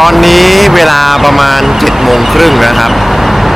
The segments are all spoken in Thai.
อนนี้เวลาประมาณ7จ็ดโมงครึ่งนะครับ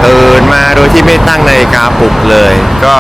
ตื่นมาโดยที่ไม่ตั้งนาฬิกาปลุกเลย ก็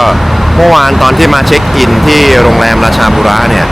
เมื่อวานตอนที่มาเช็คอินที่โรงแรมราชาบุระเนี่ย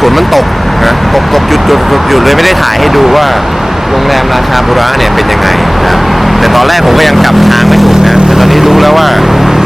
ฝนมันตกนะตกตกหยุดหยุดหยุดหยุดเลยไม่ได้ถ่ายให้ดูว่าโรงแรมราชาบุระเนี่ยเป็นยังไงนะแต่ตอนแรกผมก็ยังจับทางไม่ถูกนะแต่ตอนนี้รู้แล้วว่า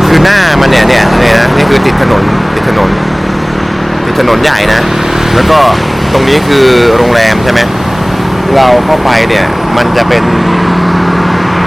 คือหน้ามันเนี่ยเนี่ยเนี่ยนะนี่คือติดถนนติดถนน ติดถนนใหญ่นะ แล้วก็ตรงนี้คือโรงแรมใช่ไหม เราเข้าไปเนี่ยมันจะเป็น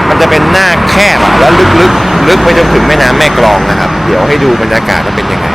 มันจะเป็นหน้าแคบอะแล้วลึกลึกลึกไปจนถึงแม่น้ำแม่กลองนะครับ เดี๋ยวให้ดูบรรยากาศว่าเป็นยังไง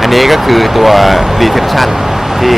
อันนี้ก็คือตัวรีเซพชันที่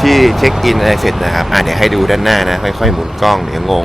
ที่เช็คอินอะไรเสร็จนะครับ อะเดี๋ยวให้ดูด้านหน้านะ ค่อยๆหมุนกล้องเดี๋ยวงง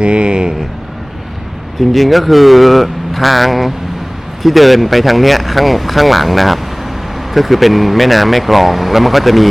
นี่ จริงๆก็คือทางที่เดินไปทางเนี้ยข้างข้างหลังนะครับ ก็คือเป็นแม่น้ำแม่กลอง แล้วมันก็จะมี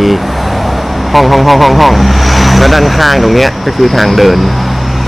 ห้องห้องห้องห้องห้องแล้วด้านข้างตรงเนี้ยก็คือทางเดิน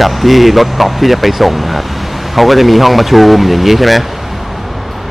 กับที่รถกอล์ฟที่จะไปส่งนะครับเขาก็จะมีห้องประชุมอย่างนี้ใช่ไหม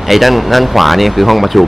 ไอ้ด้านด้านขวานี่คือห้องประชุม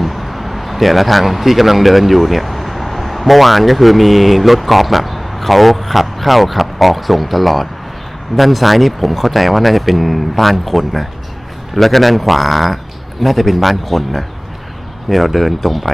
เนี่ยแล้วทางที่กำลังเดินอยู่เนี่ย เมื่อวานก็คือมีรถกอล์ฟแบบเขาขับเข้าขับออกส่งตลอด ด้านซ้ายนี่ผมเข้าใจว่าน่าจะเป็นบ้านคนนะ แล้วก็ด้านขวาน่าจะเป็นบ้านคนนะ นี่เราเดินตรงไป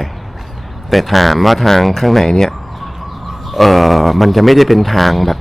แต่ถามว่าทางข้างในเนี่ยเออมันจะไม่ได้เป็นทางแบบ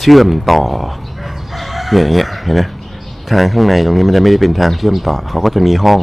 เชื่อมต่อเนี่ยอย่างเงี้ยเห็นไหมทางข้างในตรงนี้มันจะไม่ได้เป็นทางเชื่อมต่อ เขาก็จะมีห้อง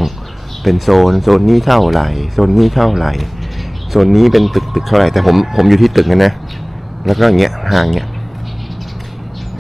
เป็นโซนโซนนี้เท่าไหร่โซนนี้เท่าไหร่โซนนี้เป็นตึกตึกเท่าไหร่แต่ผมผมอยู่ที่ตึกนะนนะ แล้วก็อย่างเงี้ยห่างเงี้ย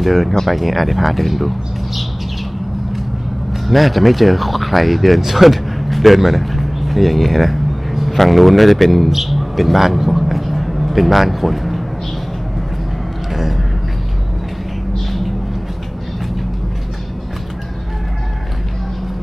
เดินเข้าไปอย่างเงี้ยอะเดี๋ยวพาเดินดู น่าจะไม่เจอใครเดินส่วนเดินมานะ นี่อย่างเงี้ยนะฝั่งนู้นก็จะเป็นเป็นบ้านคนเป็นบ้านคนอ่า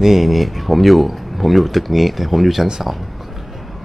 นี่นี่ผมอยู่ผมอยู่ตึกนี้ แต่ผมอยู่ชั้นสอง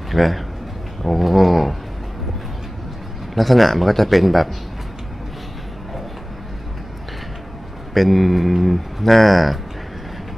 เห็นไหมโอ้ลักษณะมันก็จะเป็นแบบ เป็นหน้า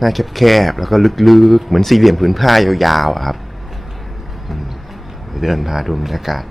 หน้าแคบๆ แล้วก็ลึกๆ เหมือนสี่เหลี่ยมผืนผ้ายาวๆครับเดินพาดูบรรยากาศ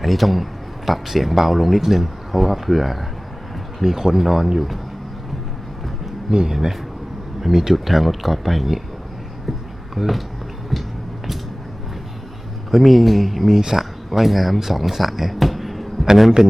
อันนี้ต้องปรับเสียงเบาลงนิดนึง เพราะว่าเผื่อมีคนนอนอยู่ นี่เห็นไหมมันมีจุดทางรถกอล์ฟไปอย่างนี้เฮ้ยมีมีสระว่ายน้ำสองสระอันนั้นเป็น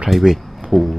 private pool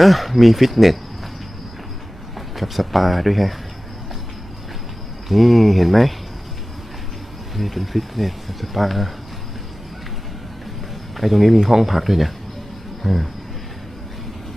นะมีฟิตเนส กับสปาด้วยฮะ นี่เห็นไหม นี่เป็นฟิตเนสกับสปา ไอ้ตรงนี้มีห้องพักด้วยเนี่ย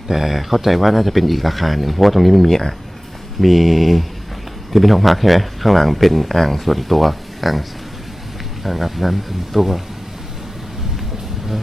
แต่เข้าใจว่าน่าจะเป็นอีกราคาหนึ่งเพราะว่าตรงนี้มันมีอะ มีที่เป็นห้องพักใช่ไหมข้างหลังเป็นอ่างส่วนตัวอ่างอ่างอาบน้ำส่วนตัวอ่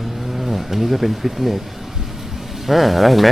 าอันนี้ก็เป็นฟิตเนสอ่าแล้วเห็นไหม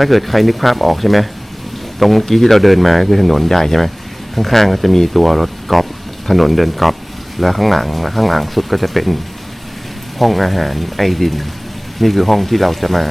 ถ้าเกิดใครนึกภาพออกใช่ไหมตรงเมื่อกี้ที่เราเดินมาก็คือถนนใหญ่ใช่ไหมข้างๆก็จะมีตัวรถกอล์ฟถนนเดินกอล์ฟแล้วข้างหลังแล้วข้างหลังสุดก็จะเป็นห้องอาหารไอดิน นี่คือห้องที่เราจะมา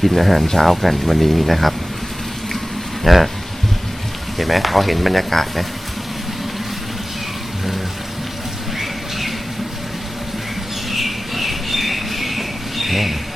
กินอาหารเช้ากันวันนี้นะครับนะเห็นไหมพอเห็นบรรยากาศไหมอ่าเนี่ย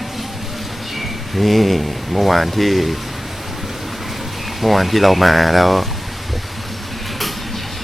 นี่เมื่อวานที่ เมื่อวานที่เรามาแล้ว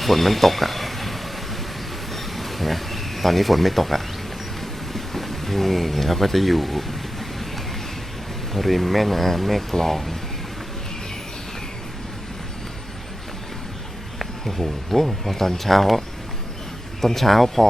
ฝนมันตกอะ่ะเห็นไหมตอนนี้ฝนไม่ตกอะ่ะ นี่เราก็จะอยู่ ริมแม่น้ำแม่กลอง โอ้โหพอตอนเช้า ตอนเช้าพอ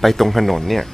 ไปตรงถนนเนี่ย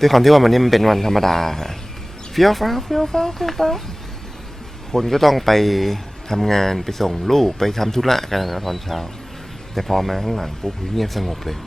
ด้วยความที่ว่ามันนี่มันเป็นวันธรรมดาฮะ เฟี้ยวฟ้าเฟี้ยวฟ้าเฟี้ยวฟ้าคนก็ต้องไปทำงานไปส่งลูกไปทำธุระกันนะตอนเช้า แต่พอมาข้างหลังปุ๊บเฮ้ยเงียบสงบเลย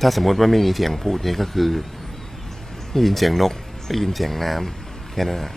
ถ้าสมมติว่าไม่มีเสียงพูดนี่ก็คือได้ยินเสียงนกได้ยินเสียงน้ำแค่นั้นแหละ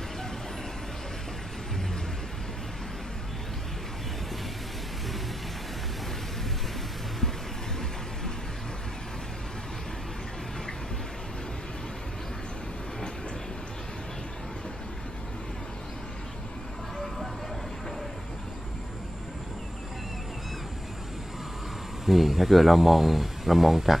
นี่ถ้าเกิดเรามองเรามองจาก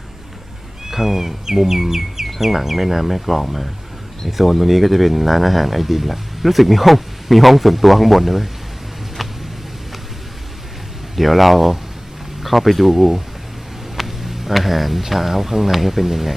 ข้างมุมข้างหลังแม่น้ำแม่กลองมาในโซนตรงนี้ก็จะเป็นร้านอาหารไอดินละรู้สึกมีห้องมีห้องส่วนตัวข้างบนด้วยเดี๋ยวเราเข้าไปดูอาหารเช้าข้างในว่าเป็นยังไง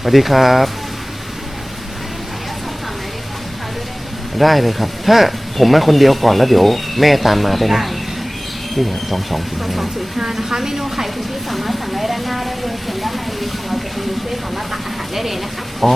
สวัสดีครับ ได้เลยครับ ถ้าผมมาคนเดียวก่อนแล้วเดี๋ยวแม่ตามมาได้ไหมได้นี่ไงสองสองสี่สองห้าสองศูนย์ห้านะคะ เมนูไข่คุณพี่สามารถสั่งได้ด้านหน้าได้เลยส่วนด้านในของเราจะเป็นบุฟเฟ่ต์สามารถตักอาหารได้เลยนะคะ อ๋อ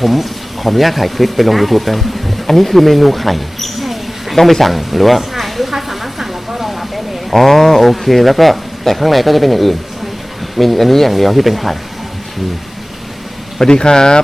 ผมขออนุญาตถ่ายคลิปไปลง YouTube ได้ไหมอันนี้คือเมนูไข่ ใช่ค่ะต้องไปสั่งหรือว่า ใช่ลูกค้าสามารถสั่งแล้วก็รองรับได้เลยนะคะอ๋อ โอเค แล้วก็แต่ข้างในก็จะเป็นอย่างอื่น ใช่ค่ะ มีอันนี้อย่างเดียวที่เป็นไข่อืมสวัสดีครับ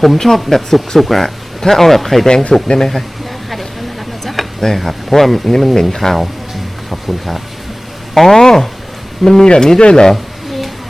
ผมชอบแบบสุกๆอะ ถ้าเอาแบบไข่แดงสุกได้ไหมคะได้ค่ะเดี๋ยวค่อยมารับนะจ๊ะได้ครับ เพราะว่าอันนี้มันเหม็นคาว ขอบคุณครับอ๋อ มันมีแบบนี้ด้วยเหรอนี่ค่ะ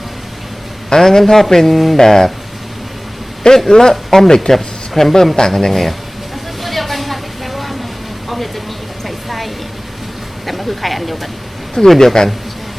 อ่างั้นถ้าเป็นแบบ เอ๊ะแล้วออมเล็ตกับสแครมเบิลมันต่างกันยังไงอะมันคือตัวเดียวกันค่ะแต่แค่ว่ามันออมเล็ตจะมีใส่ไส้ แต่มันคือไข่อันเดียวกันก็คือเดียวกัน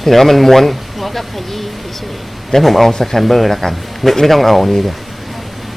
เห็นว่ามันม้วน หัวกับขยี้เฉยงั้นผมเอาสแครมเบิลแล้วกัน ไม่ไม่ต้องเอาอันนี้เดียว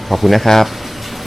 ขอบคุณนะครับ